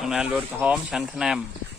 ตรงนั้นรถก็หอมชันทนำ